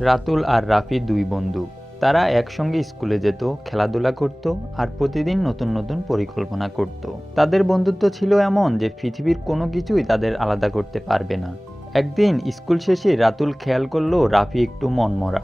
রাতুল আর রাফি দুই বন্ধু। তারা একসঙ্গে স্কুলে যেত, খেলাধুলা করত আর প্রতিদিন নতুন নতুন পরিকল্পনা করত। তাদের বন্ধুত্ব ছিল এমন যে পৃথিবীর কোনো কিছুই তাদের আলাদা করতে পারবে না। একদিন স্কুল শেষে রাতুল খেয়াল করল রাফি একটু মনমরা।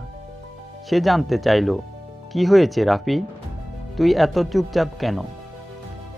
সে জানতে চাইল, কি হয়েছে রাফি? তুই এত চুপচাপ কেন?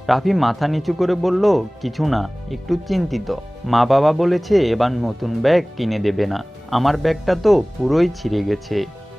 রাফি মাথা নিচু করে বলল, কিছু না, একটু চিন্তিত। মা বাবা বলেছে এবার নতুন ব্যাগ কিনে দেবে না। আমার ব্যাগটা তো পুরোই ছিঁড়ে গেছে।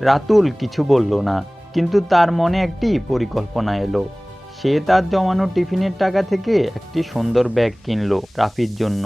রাতুল কিছু বলল না, কিন্তু তার মনে একটি পরিকল্পনা এলো। সে তার জমানো টিফিনের টাকা থেকে একটি সুন্দর ব্যাগ কিনলো রাফির জন্য।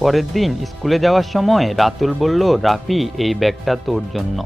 পরের দিন স্কুলে যাওয়ার সময় রাতুল বলল, রাফি, এই ব্যাগটা তোর জন্য।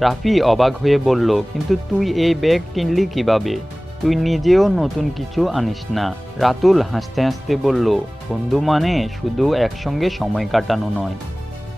রাফি অবাক হয়ে বলল, কিন্তু তুই এই ব্যাগ কিনলি কীভাবে? তুই নিজেও নতুন কিছু আনিস না। রাতুল হাসতে হাসতে বলল, বন্ধু মানে শুধু একসঙ্গে সময় কাটানো নয়।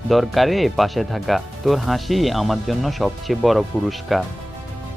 দরকারে পাশে থাকা। তোর হাসি আমার জন্য সবচেয়ে বড় পুরস্কার।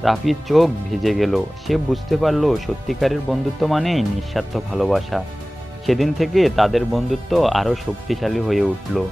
রাফির চোখ ভিজে গেল। সে বুঝতে পারল সত্যিকারের বন্ধুত্ব মানেই নিঃস্বার্থ ভালোবাসা। সেদিন থেকে তাদের বন্ধুত্ব আরও শক্তিশালী হয়ে উঠল।